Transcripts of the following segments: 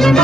Thank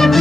you.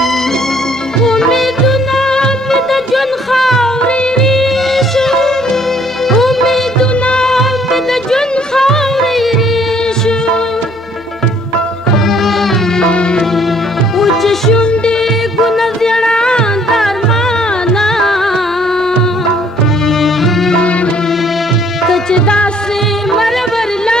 மரவரலா